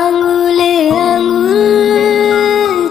আঙুলে আঙুল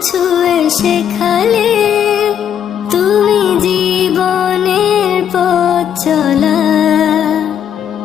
শেখালে তুমি জীবনের পথ চলা।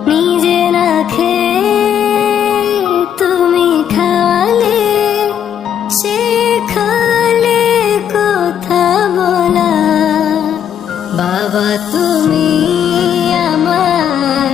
নিজে তুমি খালে, শেখালে কথা বলা। বাবা, তুমি আমার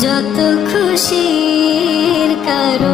যত খুশির কারণ।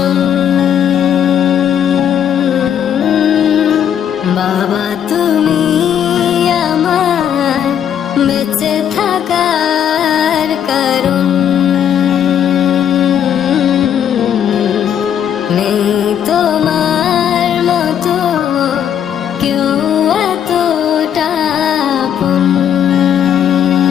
শাসন বাবা তুমি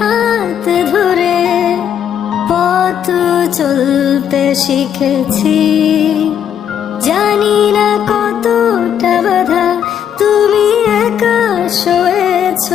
হাত ধরে পথ চলতে শিখেছি। জানি না কতটা বাধা তুমি একা শোয়েছ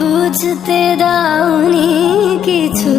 বুঝতে দাওনি কিছু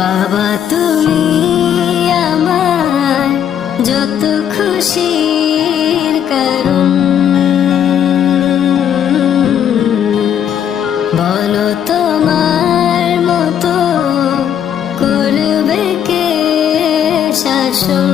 বাবা, তুমি আমার যত খুশির কারণ। বলো তোমার মতো করবে কে শাসন?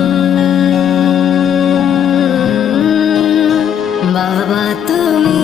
বাবা, তুমি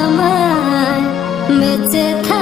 আমার বেঁচে থাকার